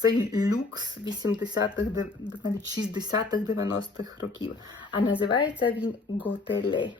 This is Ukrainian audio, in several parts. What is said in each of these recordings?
цей люкс 80-х, навіть 60-х, 90-х років. А називається він готеле.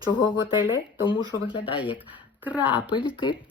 Чого готеле? Тому що виглядає як крапельки,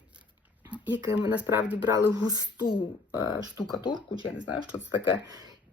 якими насправді брали густу е, штукатурку, чи я не знаю, що це таке.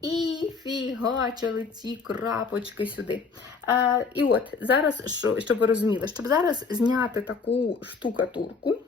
І фігачили ці крапочки сюди. Е, і от зараз, що, щоб ви розуміли, щоб зараз зняти таку штукатурку,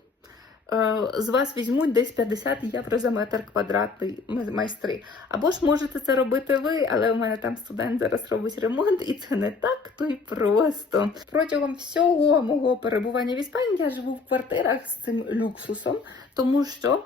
з вас візьмуть десь 50 євро за метр квадратний майстри. Або ж можете це робити ви, але у мене там студент зараз робить ремонт, і це не так то й просто. Протягом всього мого перебування в Іспанії я живу в квартирах з цим люксусом, тому що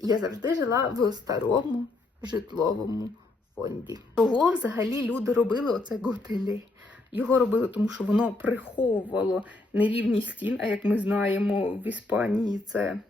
я завжди жила в старому житловому фонді. Чого взагалі люди робили оце готелі? Його робили, тому що воно приховувало нерівність стін. А як ми знаємо, в Іспанії це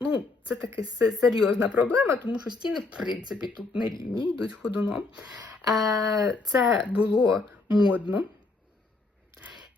ну, це таки серйозна проблема, тому що стіни, в принципі, тут нерівні, йдуть ходуном. Е, Це було модно.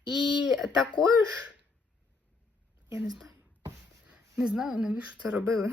І також, я не знаю, не знаю, навіщо це робили.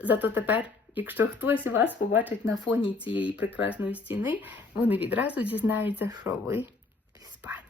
Зато тепер, якщо хтось вас побачить на фоні цієї прекрасної стіни, вони відразу дізнаються, що ви Bye.